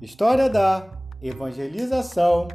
História da Evangelização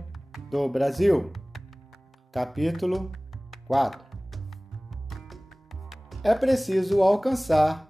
do Brasil, capítulo 4 É preciso alcançar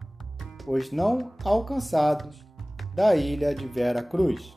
os não alcançados da ilha de Vera Cruz.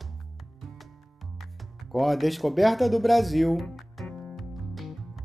Com a descoberta do Brasil,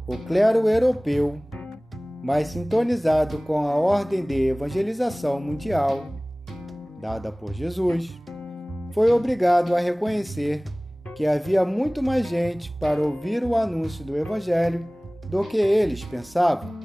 o clero europeu, mais sintonizado com a ordem de evangelização mundial dada por Jesus, foi obrigado a reconhecer que havia muito mais gente para ouvir o anúncio do Evangelho do que eles pensavam.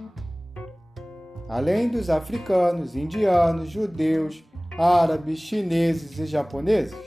Além dos africanos, indianos, judeus, árabes, chineses e japoneses,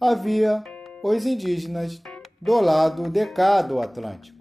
havia os indígenas do lado de cá do Atlântico.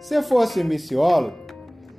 Se fosse missiólogo,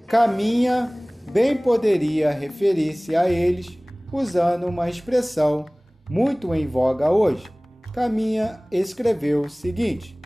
Caminha bem poderia referir-se a eles usando uma expressão muito em voga hoje, Caminha escreveu o seguinte: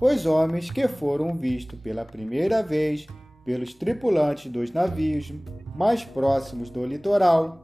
Os homens que foram vistos pela primeira vez pelos tripulantes dos navios mais próximos do litoral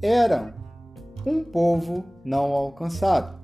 eram um povo não alcançado.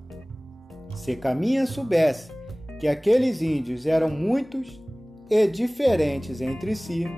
Se Caminha soubesse que aqueles índios eram muitos e diferentes entre si,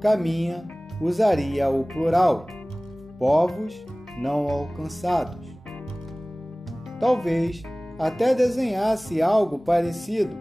Caminha usaria o plural, povos não alcançados. Talvez até desenhasse algo parecido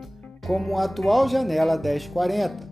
como a atual janela 1040,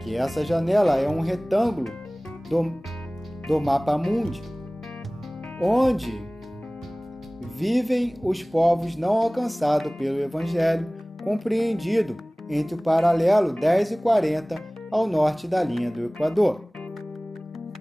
que essa janela é um retângulo do, do mapa mundi, onde vivem os povos não alcançados pelo Evangelho, compreendido entre o paralelo 10 e 40 ao norte da linha do Equador,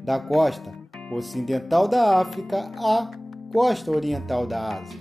da costa ocidental da África à costa oriental da Ásia.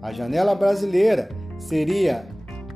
A janela brasileira seria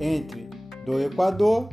entre do Equador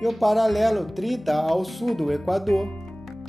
e o paralelo 30 ao sul do Equador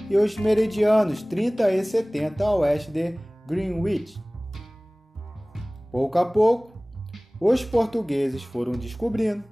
e os meridianos 30 e 70 a oeste de Greenwich. Pouco a pouco, os portugueses foram descobrindo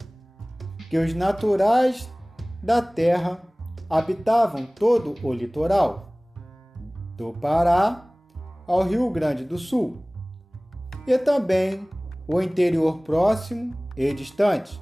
que os naturais da terra habitavam todo o litoral do Pará ao Rio Grande do Sul, e também o interior próximo e distante.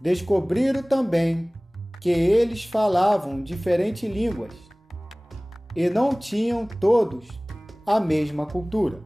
Descobriram também que eles falavam diferentes línguas e não tinham todos a mesma cultura.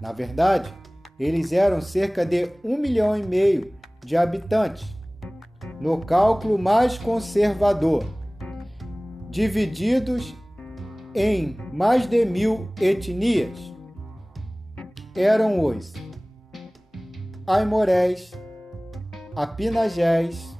Na verdade, eles eram cerca de um milhão e meio de habitantes, no cálculo mais conservador, divididos em mais de mil etnias. Eram os Aimorés, Apinagés,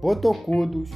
Botocudos,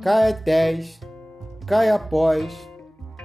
Caetés, Caiapós,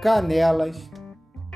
Canelas,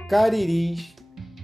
Cariris,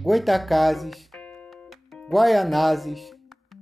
Goitacazes, Guaianazes,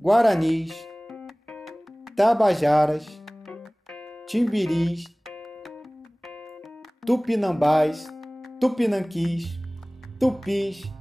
Guaranis, Tabajaras, Timbiris, Tupinambás, Tupinanquis, Tupis,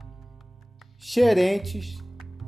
Xerentes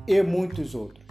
e muitos outros.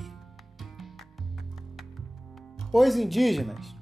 Os indígenas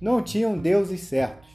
não tinham deuses certos,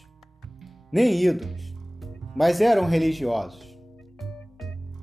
nem ídolos, mas eram religiosos.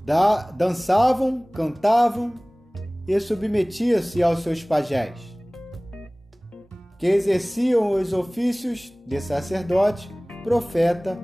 Da, dançavam, cantavam e submetiam-se aos seus pajés, que exerciam os ofícios de sacerdote profeta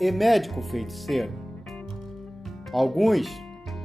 e médico feiticeiro. Alguns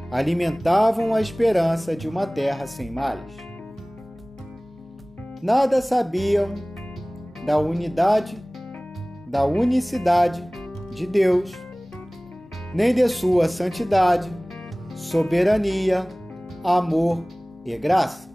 alimentavam a esperança de uma terra sem males. Nada sabiam da unidade, da unicidade de Deus, nem de sua santidade, soberania, amor e graça.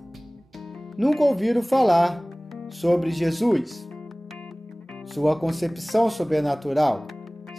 Nunca ouviram falar sobre Jesus sua concepção sobrenatural,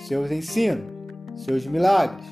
seus ensinos, seus milagres,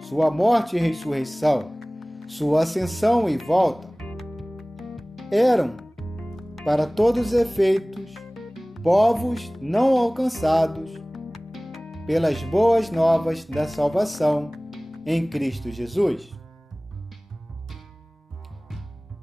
sua morte e ressurreição, sua ascensão e volta, eram, para todos os efeitos, povos não alcançados pelas boas novas da salvação em Cristo Jesus.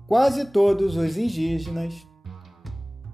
Quase todos os indígenas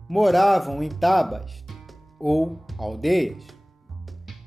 moravam em tabas ou aldeias,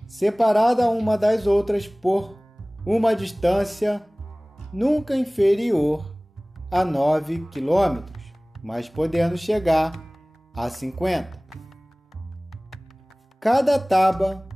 separada uma das outras por uma distância nunca inferior a 9 quilômetros, mas podendo chegar a 50. Cada taba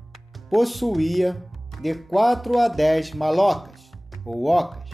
possuía de 4 a 10 malocas ou ocas,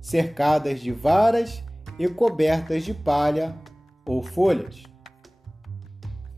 cercadas de varas e cobertas de palha ou folhas.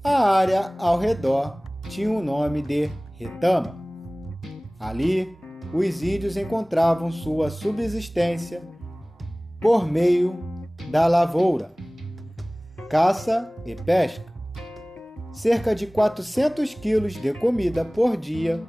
A área ao redor tinha o nome de retama. Ali, os índios encontravam sua subsistência por meio da lavoura, caça e pesca. Cerca de 400 quilos de comida por dia,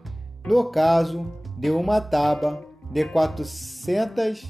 no caso de uma taba de 400,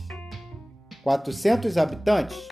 400 habitantes.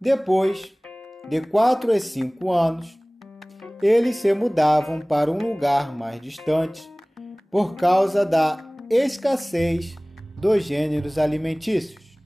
Depois de 4 a 5 anos, eles se mudavam para um lugar mais distante por causa da escassez dos gêneros alimentícios.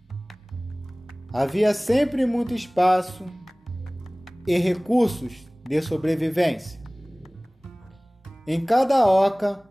Havia sempre muito espaço e recursos de sobrevivência. Em cada oca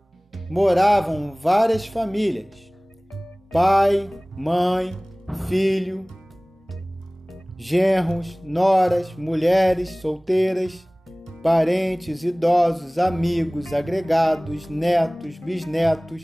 moravam várias famílias: pai, mãe, filho, genros, noras, mulheres solteiras, parentes, idosos, amigos, agregados, netos, bisnetos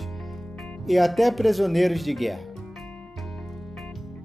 e até prisioneiros de guerra.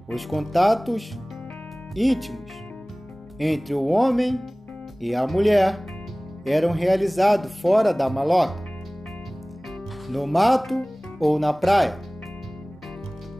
Os contatos íntimos entre o homem e a mulher eram realizados fora da maloca, no mato ou na praia.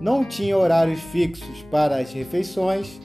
Não tinha horários fixos para as refeições,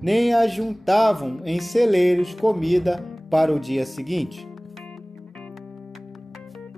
nem ajuntavam em celeiros comida para o dia seguinte.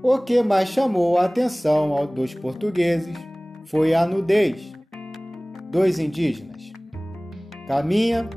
O que mais chamou a atenção dos portugueses foi a nudez dos indígenas. Caminha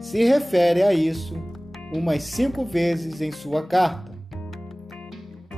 se refere a isso umas cinco vezes em sua carta.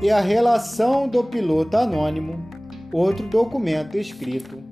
E a relação do piloto anônimo, outro documento escrito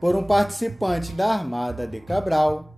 por um participante da Armada de Cabral,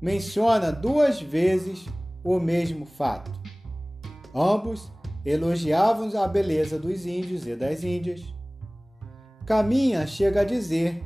menciona duas vezes o mesmo fato. Ambos elogiavam a beleza dos índios e das índias. Caminha chega a dizer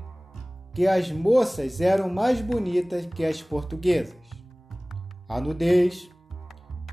que as moças eram mais bonitas que as portuguesas. A nudez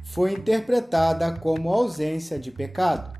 foi interpretada como ausência de pecado.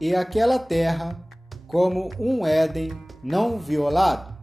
E aquela terra como um Éden não violado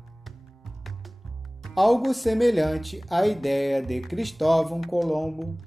algo semelhante à ideia de Cristóvão Colombo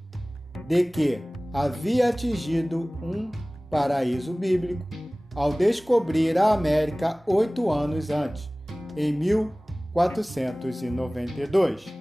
de que havia atingido um paraíso bíblico ao descobrir a América oito anos antes, em 1492.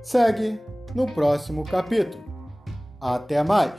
Segue no próximo capítulo. Até mais!